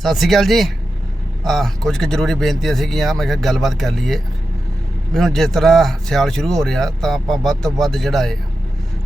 ਸਤਿ ਸ਼੍ਰੀ ਅਕਾਲ ਜੀ। ਆ ਕੁਝ ਕੁ ਜ਼ਰੂਰੀ ਬੇਨਤੀਆਂ ਸੀਗੀਆਂ, ਮੈਂ ਕਿਹਾ ਗੱਲਬਾਤ ਕਰ ਲਈਏ। ਵੀ ਹੁਣ ਜਿਸ ਤਰ੍ਹਾਂ ਸਿਆਲ ਸ਼ੁਰੂ ਹੋ ਰਿਹਾ, ਤਾਂ ਆਪਾਂ ਵੱਧ ਤੋਂ ਵੱਧ ਜਿਹੜਾ ਹੈ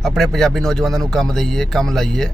ਆਪਣੇ ਪੰਜਾਬੀ ਨੌਜਵਾਨਾਂ ਨੂੰ ਕੰਮ ਦਈਏ, ਕੰਮ ਲਾਈਏ।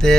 ਤੇ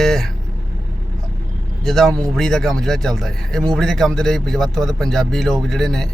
ਜਿੱਦਾਂ ਮੂਵੜੀ ਦਾ ਕੰਮ ਜਿਹੜਾ ਚੱਲਦਾ ਹੈ ਇਹ ਮੂਵੜੀ ਦੇ ਕੰਮ ਦੇ ਲਈ ਵੱਧ ਤੋਂ ਵੱਧ ਪੰਜਾਬੀ ਲੋਕ ਜਿਹੜੇ ਨੇ,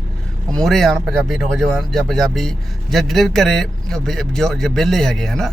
ਉਹ ਮੂਹਰੇ ਆਣ, ਪੰਜਾਬੀ ਨੌਜਵਾਨ ਜਾਂ ਪੰਜਾਬੀ ਜਾਂ ਜਿਹੜੇ ਵੀ ਘਰੇ ਵਿਹਲੇ ਹੈਗੇ, ਹਨਾ,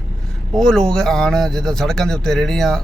ਉਹ ਲੋਕ ਆਣ, ਜਿੱਦਾਂ ਸੜਕਾਂ ਦੇ ਉੱਤੇ ਰੇੜੀਆਂ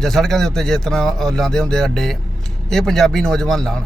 ਜਾਂ ਸੜਕਾਂ ਦੇ ਉੱਤੇ ਜਿਸ ਤਰ੍ਹਾਂ ਲਾਉਂਦੇ ਹੁੰਦੇ ਅੱਡੇ ਇਹ ਪੰਜਾਬੀ ਨੌਜਵਾਨ ਲਾਣ।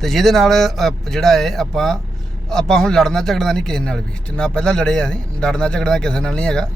ਤੇ ਜਿਹਦੇ ਨਾਲ ਜਿਹੜਾ ਹੈ ਆਪਾਂ ਆਪਾਂ ਹੁਣ ਲੜਨਾ ਝਗੜਨਾ ਨਹੀਂ ਕਿਸੇ ਨਾਲ ਵੀ। ਜਿੰਨਾ ਪਹਿਲਾਂ ਲੜੇ ਆ ਅਸੀਂ ਲੜਨਾ ਝਗੜਨਾ ਕਿਸੇ ਨਾਲ ਨਹੀਂ ਹੈਗਾ।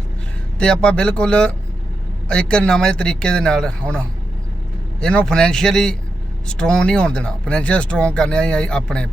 ਤੇ ਆਪਾਂ ਬਿਲਕੁਲ ਇੱਕ ਨਵੇਂ ਤਰੀਕੇ ਦੇ ਨਾਲ ਹੁਣ ਇਹਨੂੰ ਫਾਈਨੈਂਸ਼ੀਅਲੀ ਸਟਰੋਂਗ ਨਹੀਂ ਹੋਣ ਦੇਣਾ। ਫਾਈਨੈਂਸ਼ੀਅਲ ਸਟਰੋਂਗ ਕਰਨੇ ਆਈ ਆਪਣੇ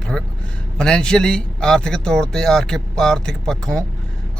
ਫਾਈਨੈਂਸ਼ੀਅਲੀ ਆਰਥਿਕ ਤੌਰ ਤੇ ਆਰਥਿਕ ਆਰਥਿਕ ਪੱਖੋਂ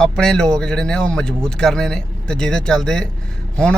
ਆਪਣੇ ਲੋਕ ਜਿਹੜੇ ਨੇ ਉਹ ਮਜ਼ਬੂਤ ਕਰਨੇ ਨੇ। ਤੇ ਜਿਹਦੇ ਚੱਲਦੇ ਹੁਣ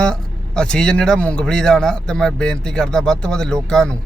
ਸੀਜ਼ਨ ਜਿਹੜਾ ਮੂੰਗਫਲੀ ਦਾ ਆਣਾ ਤੇ ਮੈਂ ਬੇਨਤੀ ਕਰਦਾ ਵੱਧ ਤੋਂ ਵੱਧ ਲੋਕਾਂ ਨੂੰ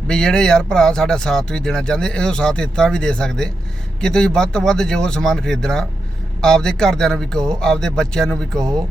ਵੀ ਜਿਹੜੇ ਯਾਰ ਭਰਾ ਸਾਡਾ ਸਾਥ ਵੀ ਦੇਣਾ ਚਾਹੁੰਦੇ, ਇਹੋ ਸਾਥ ਇਸ ਤਰ੍ਹਾਂ ਵੀ ਦੇ ਸਕਦੇ ਕਿ ਤੁਸੀਂ ਵੱਧ ਤੋਂ ਵੱਧ ਜੋ ਸਮਾਨ ਖਰੀਦਣਾ, ਆਪਦੇ ਘਰਦਿਆਂ ਨੂੰ ਵੀ ਕਹੋ, ਆਪਦੇ ਬੱਚਿਆਂ ਨੂੰ ਵੀ ਕਹੋ,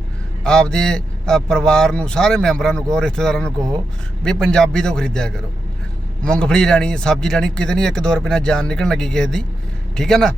ਆਪਦੇ ਪਰਿਵਾਰ ਨੂੰ, ਸਾਰੇ ਮੈਂਬਰਾਂ ਨੂੰ ਕਹੋ, ਰਿਸ਼ਤੇਦਾਰਾਂ ਨੂੰ ਕਹੋ, ਵੀ ਪੰਜਾਬੀ ਤੋਂ ਖਰੀਦਿਆ ਕਰੋ। ਮੂੰਗਫਲੀ ਲੈਣੀ, ਸਬਜ਼ੀ ਲੈਣੀ, ਕਿਤੇ ਨਹੀਂ 1-2 ਰੁਪਏ ਨਾਲ ਜਾਨ ਨਿਕਲਣ ਲੱਗੀ ਕਿਸੇ ਦੀ, ਠੀਕ ਹੈ ਨਾ?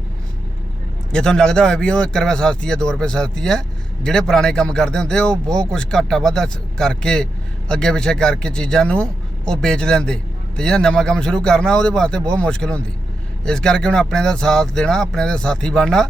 ਜੇ ਤੁਹਾਨੂੰ ਲੱਗਦਾ ਹੋਵੇ ਵੀ ਉਹ 1 ਰੁਪਏ ਸਸਤੀ ਹੈ 2 ਰੁਪਏ ਸਸਤੀ ਹੈ ਜਿਹੜੇ ਪੁਰਾਣੇ ਕੰਮ ਕਰਦੇ ਹੁੰਦੇ, ਉਹ ਬਹੁਤ ਕੁਝ ਘਾਟਾ ਵਾਧਾ ਕਰਕੇ, ਅੱਗੇ ਪਿੱਛੇ ਕਰਕੇ ਚੀਜ਼ਾਂ ਨੂੰ ਉਹ ਵੇਚ ਲੈਂਦੇ। ਤੇ ਜਿਹੜਾ ਨਵਾਂ ਕੰਮ ਸ਼ੁਰੂ ਕਰਨਾ, ਉਹਦੇ ਵਾਸਤੇ ਬਹੁਤ ਮੁਸ਼ਕਲ ਹੁੰਦੀ। ਇਸ ਕਰਕੇ ਹੁਣ ਆਪਣੇ ਦਾ ਸਾਥ ਦੇਣਾ, ਆਪਣੇ ਦੇ ਸਾਥੀ ਬਣਨਾ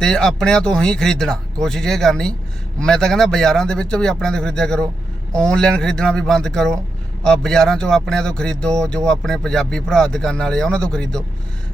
ਤੇ ਆਪਣਿਆਂ ਤੋਂ ਹੀ ਖਰੀਦਣਾ। ਕੋਸ਼ਿਸ਼ ਇਹ ਕਰਨੀ, ਮੈਂ ਤਾਂ ਕਹਿੰਦਾ ਬਾਜ਼ਾਰਾਂ ਦੇ ਵਿੱਚ ਵੀ ਆਪਣਿਆਂ ਤੋਂ ਖਰੀਦਿਆ ਕਰੋ ਆਨਲਾਈਨ ਖਰੀਦਣਾ ਵੀ ਬੰਦ ਕਰੋ। ਆ ਬਾਜ਼ਾਰਾਂ ਚੋਂ ਆਪਣਿਆਂ ਤੋਂ ਖਰੀਦੋ, ਜੋ ਆਪਣੇ ਪੰਜਾਬੀ ਭਰਾ ਦੁਕਾਨਾਂ ਵਾਲੇ ਆ, ਉਹਨਾਂ ਤੋਂ ਖਰੀਦੋ।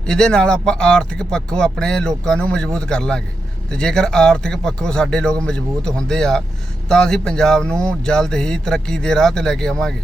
ਇਹਦੇ ਨਾਲ ਆਪਾਂ ਆਰਥਿਕ ਪੱਖੋਂ ਆਪਣੇ ਲੋਕਾਂ ਨੂੰ ਮਜ਼ਬੂਤ ਕਰ ਲਾਂਗੇ। ਤੇ ਜੇਕਰ ਆਰਥਿਕ ਪੱਖੋਂ ਸਾਡੇ ਲੋਕ ਮਜ਼ਬੂਤ ਹੁੰਦੇ ਆ, ਤਾਂ ਅਸੀਂ ਪੰਜਾਬ ਨੂੰ ਜਲਦ ਹੀ ਤਰੱਕੀ ਦੇ ਰਾਹ ਤੇ ਲੈ ਕੇ ਆਵਾਂਗੇ।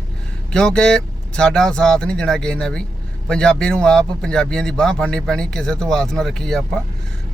ਕਿਉਂਕਿ ਸਾਡਾ ਸਾਥ ਨਹੀਂ ਦੇਣਾ ਕਿਸੇ ਨੇ ਵੀ। ਪੰਜਾਬੀ ਨੂੰ ਆਪ ਪੰਜਾਬੀਆਂ ਦੀ ਬਾਹ ਫੜਨੀ ਪੈਣੀ, ਕਿਸੇ ਤੋਂ ਆਸ ਨਾ ਰੱਖੀਏ ਆਪਾਂ।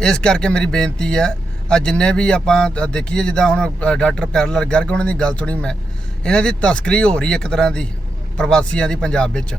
ਇਸ ਕਰਕੇ ਮੇਰੀ ਬੇਨਤੀ ਹੈ ਆ ਜਿੰਨੇ ਵੀ ਆਪਾਂ ਦੇਖੀਏ, ਜਿੱਦਾਂ ਹੁਣ ਡਾਕਟਰ ਪੈਰਲਰ ਗਰਗ, ਉਹਨਾਂ ਦੀ ਗੱਲ ਸੁਣੀ ਮੈਂ। ਇਹਨਾਂ ਦੀ ਤਸਕਰੀ ਹੋ ਰਹੀ ਹੈ ਇੱਕ ਤਰ੍ਹਾਂ ਦੀ, ਪ੍ਰਵਾਸੀਆਂ ਦੀ ਪੰਜਾਬ ਵਿੱਚ।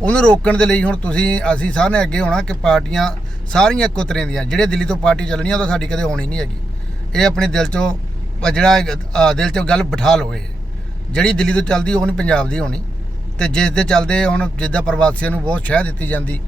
ਉਹਨੂੰ ਰੋਕਣ ਦੇ ਲਈ ਹੁਣ ਤੁਸੀਂ, ਅਸੀਂ ਸਾਰਿਆਂ ਅੱਗੇ ਹੋਣਾ ਕਿ ਪਾਰਟੀਆਂ ਸਾਰੀਆਂ ਇੱਕੋ ਤਰ੍ਹਾਂ ਦੀਆਂ, ਜਿਹੜੇ ਦਿੱਲੀ ਤੋਂ ਪਾਰਟੀ ਚੱਲਣੀ ਆ, ਉਹ ਤਾਂ ਸਾਡੀ ਕਦੇ ਹੋਣੀ ਨਹੀਂ ਹੈਗੀ। ਇਹ ਆਪਣੇ ਦਿਲ ਚੋਂ ਜਿਹੜਾ ਦਿਲ ਚੋਂ ਗੱਲ ਬਿਠਾ ਲਓ ਜਿਹੜੀ ਦਿੱਲੀ ਤੋਂ ਚੱਲਦੀ, ਉਹ ਨਹੀਂ ਪੰਜਾਬ ਦੀ ਹੋਣੀ। ਤੇ ਜਿਸ ਦੇ ਚੱਲਦੇ ਹੁਣ, ਜਿੱਦਾਂ ਪ੍ਰਵਾਸੀਆਂ ਨੂੰ ਬਹੁਤ ਸ਼ਹਿ ਦਿੱਤੀ ਜਾਂਦੀ।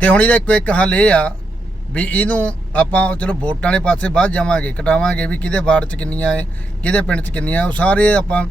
ਤੇ ਹੁਣ ਇਹਦਾ ਇੱਕੋ ਇੱਕ ਹੱਲ ਇਹ ਆ ਵੀ ਇਹਨੂੰ ਆਪਾਂ ਚਲੋ ਵੋਟਾਂ ਵਾਲੇ ਪਾਸੇ ਬਾਅਦ ਜਾਵਾਂਗੇ, ਕਟਾਵਾਂਗੇ ਵੀ ਕਿਹਦੇ ਵਾਰਡ 'ਚ ਕਿੰਨੀਆਂ ਹੈ ਕਿਹਦੇ ਪਿੰਡ 'ਚ ਕਿੰਨੀਆਂ ਉਹ ਸਾਰੇ ਆਪਾਂ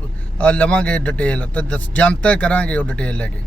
ਲਵਾਂਗੇ ਡਿਟੇਲ ਤੇ ਦੱਸ- ਜਨਤਕ ਕਰਾਂਗੇ ਉਹ ਡਿਟੇਲ ਲੈ ਕੇ।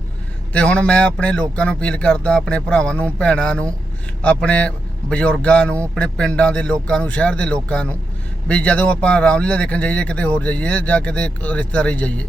ਤੇ ਹੁਣ ਮੈਂ ਆਪਣੇ ਲੋਕਾਂ ਨੂੰ ਅਪੀਲ ਕਰਦਾ, ਆਪਣੇ ਭਰਾਵਾਂ ਨੂੰ, ਭੈਣਾਂ ਨੂੰ, ਆਪਣੇ ਬਜ਼ੁਰਗਾਂ ਨੂੰ, ਆਪਣੇ ਪਿੰਡਾਂ ਦੇ ਲੋਕਾਂ ਨੂੰ, ਸ਼ਹਿਰ ਦੇ ਲੋਕਾਂ ਨੂੰ, ਵੀ ਜਦੋਂ ਆਪਾਂ ਰਾਮਲੀਲਾ ਦੇਖਣ ਜਾਈਏ, ਕਿਤੇ ਹੋਰ ਜਾਈਏ ਜਾਂ ਕਿਤੇ ਰਿਸ਼ਤੇਦਾਰੀ ਜਾਈਏ,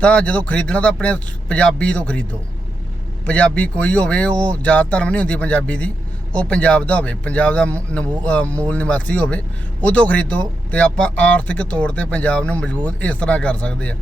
ਤਾਂ ਜਦੋਂ ਖਰੀਦਣਾ ਤਾਂ ਆਪਣੇ ਪੰਜਾਬੀ ਤੋਂ ਖਰੀਦੋ। ਪੰਜਾਬੀ ਕੋਈ ਹੋਵੇ, ਉਹ ਜਾਤ ਧਰਮ ਨਹੀਂ ਹੁੰਦੀ ਪੰਜਾਬੀ ਦੀ। ਉਹ ਪੰਜਾਬ ਦਾ ਹੋਵੇ, ਪੰਜਾਬ ਦਾ ਮੂ- ਮੂਲ ਨਿਵਾਸੀ ਹੋਵੇ ਉਹ ਤੋਂ ਖਰੀਦੋ ਤੇ ਆਪਾਂ ਆਰਥਿਕ ਤੌਰ ਤੇ ਪੰਜਾਬ ਨੂੰ ਮਜ਼ਬੂਤ ਇਸ ਤਰ੍ਹਾਂ ਕਰ ਸਕਦੇ ਆ।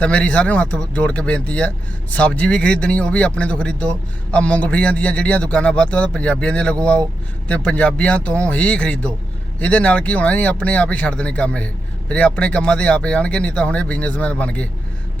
ਤਾਂ ਮੇਰੀ ਸਾਰਿਆਂ ਨੂੰ ਹੱਥ ਜੋੜ ਕੇ ਬੇਨਤੀ ਹੈ ਸਬਜ਼ੀ ਵੀ ਖਰੀਦਣੀ, ਉਹ ਵੀ ਆਪਣੇ ਤੋਂ ਖਰੀਦੋ। ਆ ਮੂੰਗਫਲੀਆਂ ਦੀਆਂ ਜਿਹੜੀਆਂ ਦੁਕਾਨਾਂ ਵੱਧ ਤੋਂ ਵੱਧ ਪੰਜਾਬੀਆਂ ਦੀਆਂ ਲਗਵਾਓ ਤੇ ਪੰਜਾਬੀਆਂ ਤੋਂ ਹੀ ਖਰੀਦੋ। ਇਹਦੇ ਨਾਲ ਕੀ ਹੋਣਾ ਨਹੀਂ ਆਪਣੇ ਆਪ ਹੀ ਛੱਡ ਦੇਣੇ ਕੰਮ ਇਹ। ਫਿਰ ਆਪਣੇ ਕੰਮਾਂ 'ਤੇ ਆਪੇ ਆਣਗੇ, ਨਹੀਂ ਤਾਂ ਹੁਣ ਇਹ ਬਿਜ਼ਨਸਮੈਨ ਬਣ ਗਏ।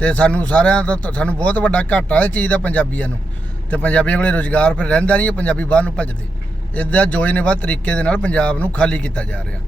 ਤੇ ਸਾਨੂੰ ਸਾਰਿਆਂ ਦਾ ਸਾਨੂੰ ਬਹੁਤ ਵੱਡਾ ਘਾਟਾ ਇਹ ਚੀਜ਼ ਦਾ ਪੰਜਾਬੀਆਂ ਨੂੰ। ਤੇ ਪੰਜਾਬੀਆਂ ਕੋਲੇ ਰੋਜ਼ਗਾਰ ਫਿਰ ਰਹਿੰਦਾ ਨਹੀਂ ਇਹ ਪੰਜਾਬੀ ਬਾਹਰ ਨੂੰ ਭੱਜਦੇ। ਇਦਾਂ ਯੋਜਨਾਬੱਧ ਤਰੀਕੇ ਦੇ ਨਾਲ ਪੰਜਾਬ ਨੂੰ ਖਾਲੀ ਕੀਤਾ ਜਾ ਰਿਹਾ।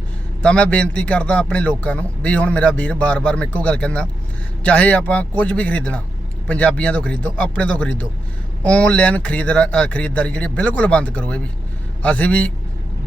ਤਾਂ ਮੈਂ ਬੇਨਤੀ ਕਰਦਾ ਆਪਣੇ ਲੋਕਾਂ ਨੂੰ ਵੀ ਹੁਣ ਮੇਰਾ ਵੀਰ ਬਾਰ-ਬਾਰ ਮੈਂ ਇੱਕੋ ਗੱਲ ਕਹਿੰਦਾ, ਚਾਹੇ ਆਪਾਂ ਕੁਝ ਵੀ ਖਰੀਦਣਾ, ਪੰਜਾਬੀਆਂ ਤੋਂ ਖਰੀਦੋ, ਆਪਣੇ ਤੋਂ ਖਰੀਦੋ ਆਨਲਾਈਨ ਖਰੀਦ ਖਰੀਦਦਾਰੀ ਜਿਹੜੀ ਬਿਲਕੁਲ ਬੰਦ ਕਰੋ ਇਹ ਵੀ। ਅਸੀਂ ਵੀ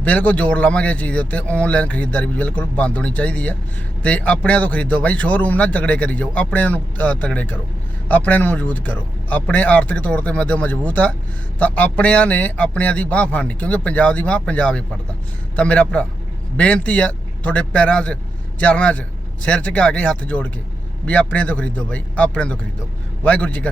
ਬਿਲਕੁਲ ਜ਼ੋਰ ਲਾਵਾਂਗੇ ਇਸ ਚੀਜ਼ ਦੇ ਉੱਤੇ। ਆਨਲਾਈਨ ਖਰੀਦਦਾਰੀ ਵੀ ਬਿਲਕੁਲ ਬੰਦ ਹੋਣੀ ਚਾਹੀਦੀ ਹੈ। ਤੇ ਆਪਣਿਆਂ ਤੋਂ ਖਰੀਦੋ ਬਾਈ ਸ਼ੋਰੂਮ ਨਾ ਤਗੜੇ ਕਰੀ ਜਾਓ। ਆਪਣਿਆਂ ਨੂੰ ਤਗੜੇ ਕਰੋ। ਆਪਣਿਆਂ ਨੂੰ ਮਜ਼ਬੂਤ ਕਰੋ। ਆਪਣੇ ਆਰਥਿਕ ਤੌਰ ਤੇ ਮਦਦ ਮਜ਼ਬੂਤ ਆ। ਤਾਂ ਆਪਣਿਆਂ ਨੇ ਆਪਣਿਆਂ ਦੀ ਬਾਹ ਫੜਨੀ, ਕਿਉਂਕਿ ਪੰਜਾਬ ਦੀ ਬਾਹ ਪੰਜਾਬ ਹੀ ਫੜਦਾ। ਤਾਂ ਮੇਰਾ ਭਰਾ, ਬੇਨਤੀ ਆ ਤੁਹਾਡੇ ਪੈਰਾਂ 'ਚ, ਚਰਨਾਂ 'ਚ, ਸਿਰ 'ਚ ਝੁਕਾ ਕੇ ਹੱਥ ਜੋੜ ਕੇ ਵੀ ਆਪਣਿਆਂ ਤੋਂ ਖਰੀਦੋ ਬਾਈ, ਆਪਣਿਆਂ ਤੋਂ ਖਰੀਦੋ। ਵਾਹਿਗੁਰੂ ਜੀ ਕਾ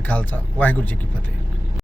ਖਾਲਸਾ, ਵਾਹਿਗੁਰੂ ਜੀ ਕੀ ਫਤਿਹ।